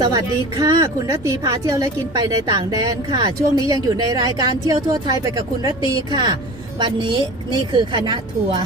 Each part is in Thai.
สวัสดีค่ะ คุณรตตีพาเที่ยวและกินไปในต่างแดนค่ะ ช่วงนี้ยังอยู่ในรายการเที่ยวทั่วไทยไปกับคุณรตตีค่ะ วันนี้นี่คือคณะทัวร์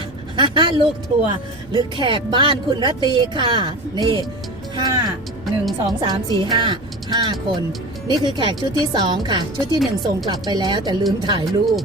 ลูกทัวร์หรือแขกบ้านคุณรตีค่ะ นี่ห้าหนึ่งสองสามสี่ห้าห้าคน นี่คือแขกชุดที่สองค่ะ ชุดที่หนึ่งส่งกลับไปแล้วแต่ลืมถ่ายรูป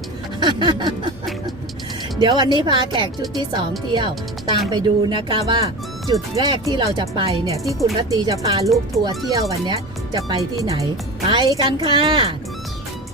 เดี๋ยววันนี้พาแขกชุดที่สองเที่ยว ตามไปดูนะคะว่า จุดแรกที่เราจะไปเนี่ยที่คุณรตตีจะพาลูกทัวร์เที่ยววันนี้จะไปที่ไหน ไปกันค่ะ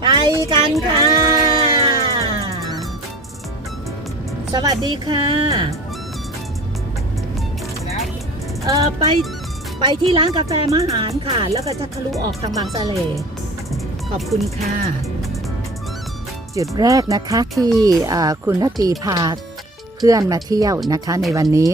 ไปกันค่ะ สวัสดีค่ะเออไปไปที่ร้านกาแฟมหารค่ะ แล้วก็จะทะลุออกทางบางสะเลขอบคุณค่ะ จุดแรกนะคะที่คุณรตตีพาเพื่อนมาเที่ยวนะคะในวันนี้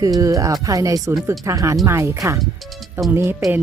คืออภายในศูนย์ฝึกทหารใหม่ค่ะ ตรงนี้เป็น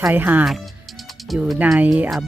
ชายหาด อยู่ใน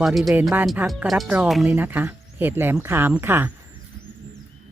บริเวณบ้านพักรับรองนี่นะคะ เขตแหลมขามค่ะ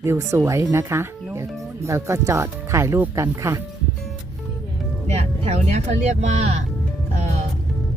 วิวสวยนะคะเดี๋ยวเราก็จอดถ่ายรูปกันค่ะ เนี่ยแถวเนี้ยเขาเรียกว่าเ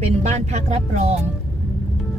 เป็นบ้านพักรับรอง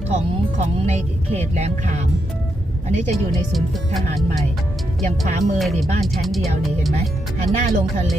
ของของในเขตแหลมขาม อันนี้จะอยู่ในศูนย์ฝึกทหารใหม่ อย่างขวามือนี่บ้านชั้นเดียวนี่เห็นไหมหันหน้าลงทะเล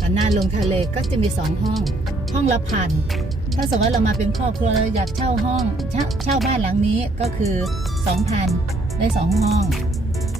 หันหน้าลงทะเลก็จะมีสองห้อง ห้องละพันถ้าสมมติว่าเรามาเป็นครอบครัวเราอยากเช่าห้องเช่าเช่าบ้านหลังนี้ก็คือ2,000ได้สองห้อง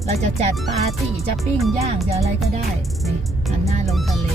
เราจะจัดปาร์ตี้จะปิ้งย่างจะอะไรก็ได้นี่หันหน้าลงทะเล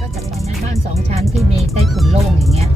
ก็จะเป็นบ้านสองชั้นที่มีใต้ถุนโล่งอย่างเงี้ย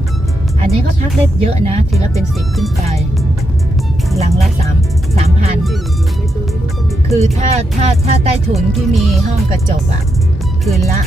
อันนี้ก็พักได้เยอะนะ ทีละเป็นสิบขึ้นไป หลังละส คือถ้าถ้าถ้าใต้ถุนที่มีห้องกระจกอะคืนละ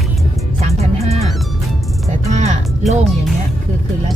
3,500แต่ถ้าโล่งอย่างเงี้ยคือคืนละ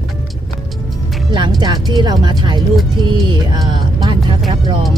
3,000หลังจากที่เรามาถ่ายรูปที่เอ่อบ้านพักรับรอง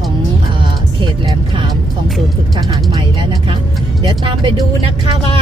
ของเอ่อเขตแหลมขามของศูนย์ฝึกทหารใหม่แล้วนะคะ เดี๋ยวตามไปดูนะคะว่า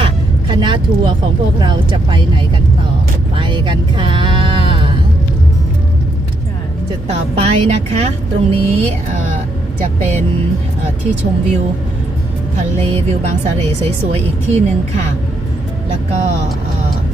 คณะทัวร์ของพวกเราจะไปไหนกันต่อไปกันค่ะจุดต่อไปนะคะ ตรงนี้เอ่อ จะเป็นที่ชมวิวทะเลวิวบางสะเลสวยๆ อีกที่หนึ่งค่ะ แล้วก็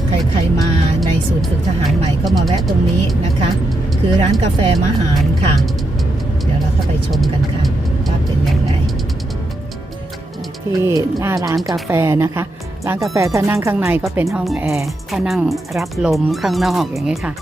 ใครๆมาในศูนย์ฝึกทหารใหม่ก็มาแวะตรงนี้นะคะ คือร้านกาแฟมหารค่ะ เดี๋ยวเราเข้าไปชมกันค่ะ ว่าเป็นยังไงที่หน้าร้านกาแฟนะคะ ร้านกาแฟถ้านั่งข้างในก็เป็นห้องแอร์ถ้านั่งรับลมข้างนอกอย่างนี้ค่ะ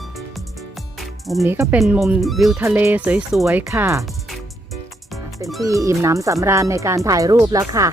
มุมนี้ก็เป็นมุมวิวทะเลสวยๆค่ะ เป็นที่อิ่มหน้ำสำราญในการถ่ายรูปแล้วค่ะ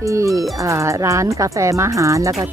ที่ร้านกาแฟมหารแล้วก็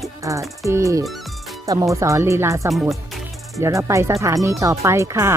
ที่สโมสรลีลาสมุทรเดี๋ยวเราไปสถานีต่อไปค่ะ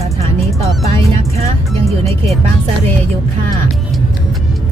สถานีต่อไปนะคะ ยังอยู่ในเขตบางสะเรอยู่ค่ะ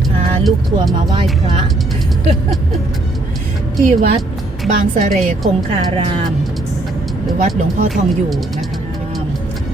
พาลูกทัวร์มาไหว้พระ ที่วัดบางสะเรคงคาราม หรือวัดหลวงพ่อทองอยู่นะคะ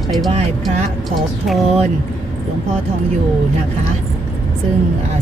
ไปไหว้พระขอพร หลวงพ่อทองอยู่นะคะ ซึ่ง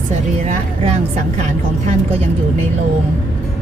สรีระร่างสังขารของท่านก็ยังอยู่ในโลง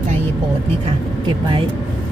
ในโบสถ์นี่ค่ะ เก็บไว้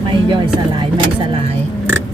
ไม่ย่อยสลายไม่สลาย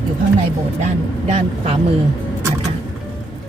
อยู่ข้างในโบสถ์ด้านด้านขวามือนะคะ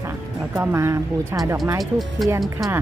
ค่ะ แล้วก็มาบูชาดอกไม้ทูบเทียนค่ะ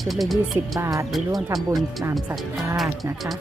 ชุดละ20บาทหรือร่วมทำบุญตามศรัทธานะคะ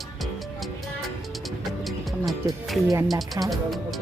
ก็มาจุดเทียนนะคะ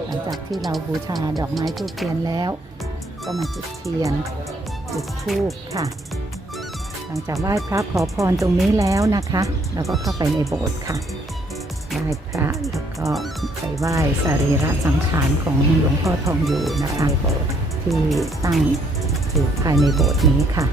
หลังจากที่เราบูชาดอกไม้ทูบเทียนแล้ว ก็มาจุดเทียนจุดทูบค่ะ หลังจากไหว้พระขอพรตรงนี้แล้วนะคะเราก็เข้าไปในโบสถ์ค่ะไหว้พระแล้วก็ไปไหว้สรีระสังขารของหลวงพ่อทองอยู่นะคะที่ตั้งอยู่ภายในโบสถ์นี้ค่ะ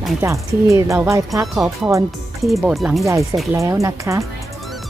หลังจากที่เราไหว้พระขอพรที่โบสถ์หลังใหญ่เสร็จแล้วนะคะ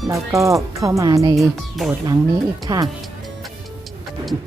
แล้วก็เข้ามาในโบสถ์หลังนี้อีกค่ะ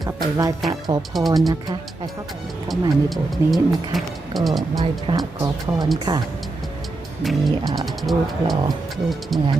เข้าไปไหว้พระขอพรนะคะไปเข้าไปเข้ามาในโบสถ์นี้นะคะ ก็ไหว้พระขอพรค่ะ มีรูปหล่อรูปเหมือน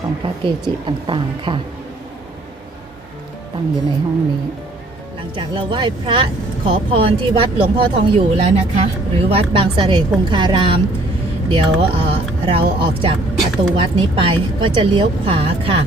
ของพระเกจิต่างๆค่ะ ตั้งอยู่ในห้องนี้ หลังจากเราไหว้พระขอพรที่วัดหลวงพ่อทองอยู่แล้วนะคะ หรือวัดบางสะเรคงคาราม เดี๋ยวเเราออกจากประตูวัดนี้ไป ก็จะเลี้ยวขวาค่ะ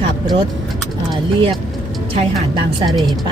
ขับรถเเรียบ ชายหาดบางสะเรไป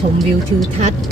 ชมวิวทิวทัศน์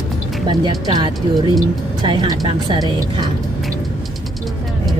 บรรยากาศอยู่ริมชายหาดบางสะเรค่ะ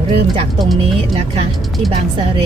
เริ่มจากตรงนี้นะคะ ที่บางสะเร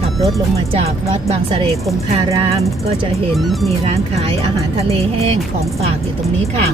ขับรถลงมาจากวัดบางสะเรคงคาราม ก็จะเห็นมีร้านขายอาหารทะเลแห้งของฝากอยู่ตรงนี้ค่ะ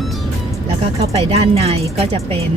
แล้วก็เข้าไปด้านในก็จะเป็น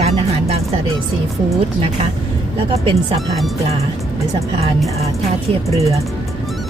ร้านอาหารบางสะเรซีฟู้ดนะคะ แล้วก็เป็นสะพานปลาหรือสะพานท่าเทียบเรือ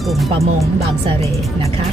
กลุ่มประมงบางสะเรนะคะ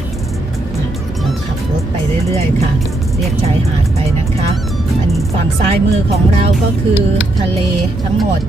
อะเราขับรถไปเรื่อยๆค่ะ เรียบชายหาดไปนะคะ อันฝั่งซ้ายมือของเราก็คือทะเลทั้งหมด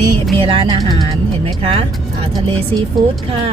นี่มีร้านอาหารเห็นไหมคะอ่าทะเลซีฟู้ดค่ะ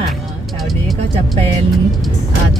แถวนี้ก็จะเป็น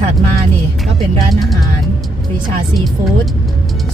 ถัดมานี่ก็เป็นร้านอาหารปรีชาซีฟู้ด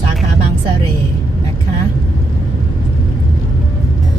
สาขาบางสะเรนะคะ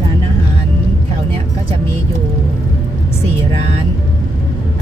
ร้านอาหารแถวเนี้ยก็จะมีอยู่ 4 ร้าน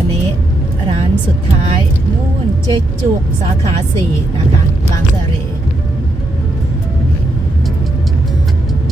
นนี้ร้านสุดท้ายนู่นเจจุกสาขา4นะคะบางสะเร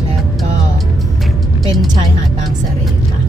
แล้วก็เป็นชายหาดบางสะเรค่ะ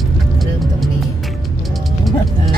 เริ่มตรงนี้เออ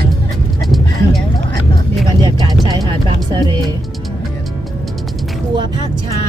อย่างน้อยอันเนาะมีบรรยากาศชายหาดบางสะเรทัวร์ภาคเช้า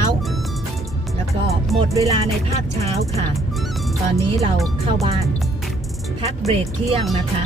แล้วก็หมดเวลาในภาคเช้าค่ะ ตอนนี้เราเข้าบ้านพักเบรกเที่ยงนะคะ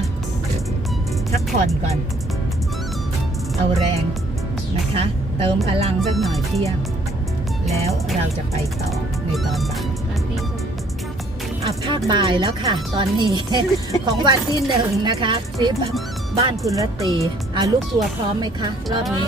พักผ่อนก่อน เอาแรงนะคะ เติมพลังสักหน่อยเที่ยงแล้วเราจะไปต่อในตอนบ่ายอะภาคบ่ายแล้วค่ะ ตอนนี้ของวันที่หนึ่งนะคะทริปบ้านคุณรตรีอะลูกทัวร์พร้อมไหมคะ รอบนี้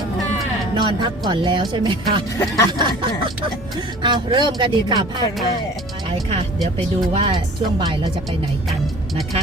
นอนพักผ่อนแล้วใช่ไหมคะเอาเริ่มกันดีค่ะภาคบ่ายไปค่ะ เดี๋ยวไปดูว่าช่วงบ่ายเราจะไปไหนกันนะคะ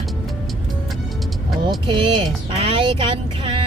โอเค ไปกันค่ะ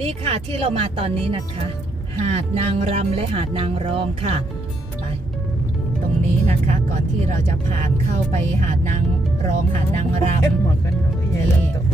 นี่ค่ะที่เรามาตอนนี้นะคะ หาดนางรำและหาดนางรองค่ะ ไป ตรงนี้นะคะ ก่อนที่เราจะผ่านเข้าไปหาดนางรองหาดนางรำหมดกันเนาะใหญ่แล้วตก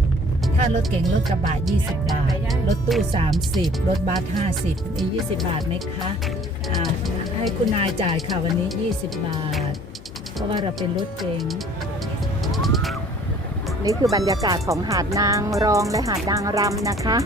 ถ้ารถเก๋งรถกระบะ20 บาท รถตู้ 30 รถบัส50มี20 บาทไหมคะอ่าให้คุณนายจ่ายค่ะวันนี้ 20 บาท เพราะว่าเราเป็นรถเก๋ง นี่คือบรรยากาศของหาดนางรองและหาดนางรำนะคะ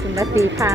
คุณรตีพา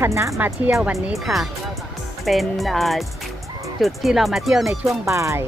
คณะมาเที่ยววันนี้ค่ะ เป็นจุดที่เรามาเที่ยวในช่วงบ่าย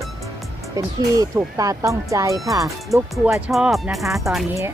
เป็นที่ถูกตาต้องใจค่ะ ลูกทัวร์ชอบนะคะ ตอนนี้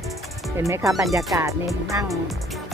เห็นไหมคะบรรยากาศนี่นั่ง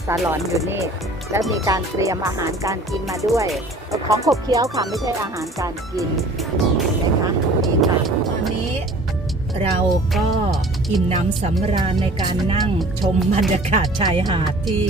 สลอนอยู่นี่ แล้วมีการเตรียมอาหารการกินมาด้วย ของขบเคี้ยวค่ะไม่ใช่อาหารการกินนไหมคะนี่ค่ะ เราก็อิ่มน้ำสำราญในการนั่งชมบรรยากาศชายหาดที่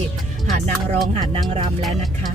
หาดนางรองหาดนางรำแล้วนะคะ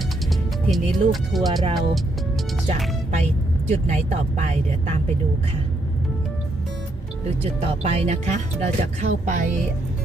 ทีนี้ลูกทัวร์เราจะไปจุดไหนต่อไปเดี๋ยวตามไปดูค่ะ ดูจุดต่อไปนะคะ เราจะเข้าไป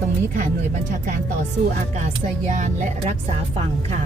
ตรงนี้ค่ะหน่วยบัญชาการต่อสู้อากาศยานและรักษาฝั่งค่ะ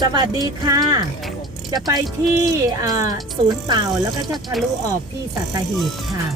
สวัสดีค่ะ จะไปที่เอ่อศูนย์เต่าแล้วก็จะทะลุออกที่สัตหีบค่ะ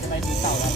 จะไปศูนย์เต่าแล้ว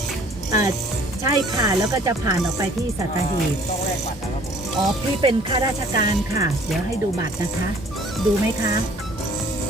ใช่ค่ะแล้วก็จะผ่านออกไปที่สัตหีบต้องแลกบัตรนะครับผมอ๋อพี่เป็นข้าราชการค่ะ เดี๋ยวให้ดูบัตรนะคะ ดูไหมคะ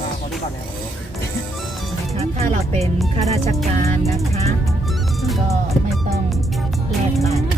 อ่าขอดูบัตรหนะครับผมนะคะถ้าเราเป็นข้าราชการนะคะ ก็ไม่ต้องแลกบัตรค่ะรับรอ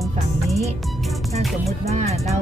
งฝั่งนี้ ถ้าสมมุติว่าเรา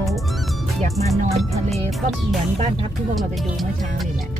อยากมานอนทะเลก็เหมือนบ้านพักที่พวกเราไปดูเมื่อเช้านี่แหละ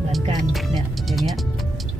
เหมือนกันเนี่ยอย่างเงี้ย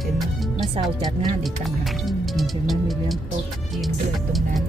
เป็นมะเซาจัดงานอีกต่างหากอืมเห็นไหมมีเลี้ยงโต๊ะจีนด้วยตรงนั้น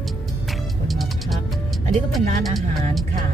คนมาพัก อันนี้ก็เป็นร้านอาหารค่ะ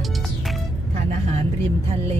ทานอาหารริมทะเล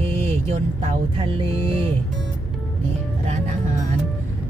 ยนต์เต่าทะเลนี่ร้านอาหาร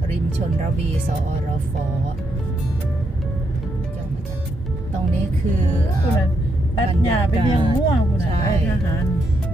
ริมชนรวีสอรฟจ ตรงนี้คือเอ่คุณอ น่ะตัดหญ้าไปเลี้ยงงัวคุณน่ะใช่ ไอ้ทหาร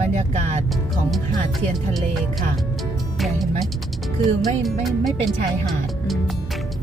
บรรยากาศของหาดเทียนทะเลค่ะเนี่ยเห็นไหมคือไม่ไม่ไม่เป็นชายหาดอืม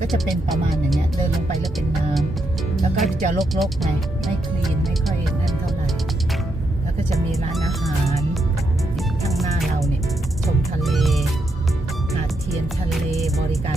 ก็จะเป็นประมาณอย่างเงี้ยเดินลงไปแล้วเป็นน้ำแล้วก็จะรกๆไงไม่คลีนไม่ค่อยนั่นเท่าไหร่ แล้วก็จะมีร้านอาหารอยู่ข้างหน้าเราเนี่ยชมทะเล หาดเทียนทะเลบริการ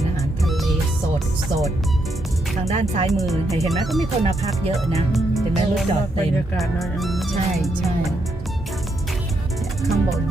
างด้านซ้ายมือเห็นไหมก็มีคนมาพักเยอะนะเห็นไหมรถจอดเต็มบรรยากาศน้อยใช่ใช่ข้างบน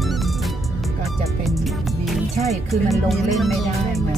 ก็จะเป็นวิวใช่คือมันลงเล่นไม่ได้เนี่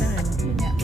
ย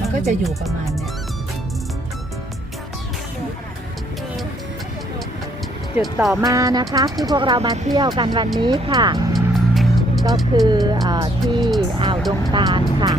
มันก็จะอยู่ประมาณเนี้ยจุดต่อมานะคะที่พวกเรามาเที่ยวกันวันนี้ค่ะ ก็คืออที่อ่าวดงตาลค่ะ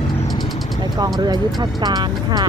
ในกองเรือยุทธการค่ะ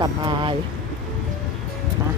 สบายค่ะ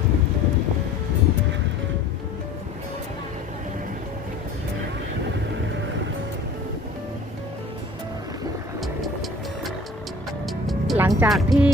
หลังจากที่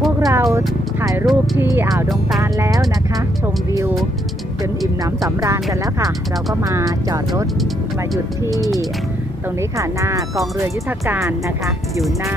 พวกเราถ่ายรูปที่อ่าวดงตาลแล้วนะคะ ชมวิวจนอิ่มน้ำสำราญกันแล้วค่ะ เราก็มาจอดรถมาหยุดที่ รงนี้ค่ะหน้ากองเรือยุทธการนะคะ อยู่หน้า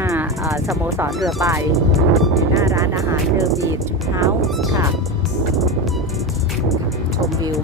สโมสรเรือใบอยู่หน้าร้านอาหารเดอร์บีดเฮาส์ค่ะ ชมวิว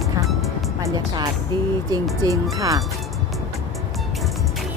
นะคะบรรยากาศดีจริง ๆ ค่ะ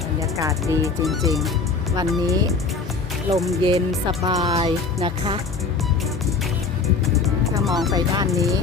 บรรยากาศดีจริง ๆ วันนี้ลมเย็นสบายนะคะ ถ้ามองไปด้านนี้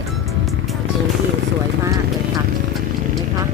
โอ้วิวสวยมากเลยค่ะเห็นไหมคะ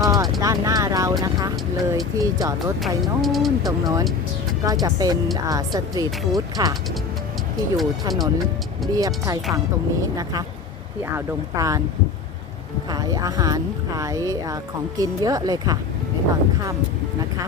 ก็ด้านหน้าเรานะคะ เลยที่จอดรถไปโน้นตรงโน้น ก็จะเป็นสตรีทฟู้ดค่ะ ที่อยู่ถนนเรียบชายฝั่งตรงนี้นะคะ ที่อ่าวดงตาล ขายอาหารขายอของกินเยอะเลยค่ะ ในตอนค่ำนะคะ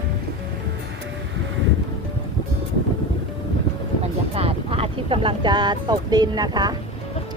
บรรยากาศพระอาทิตย์กำลังจะตกดินนะคะ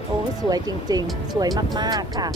โอ้ สวยจริงๆ สวยมากๆค่ะ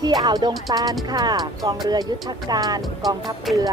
ที่อ่าวดงตาลค่ะ กองเรือยุทธการ กองทัพเรือ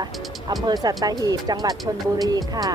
อำเภอสัตหีบ จังหวัดชนบุรีค่ะ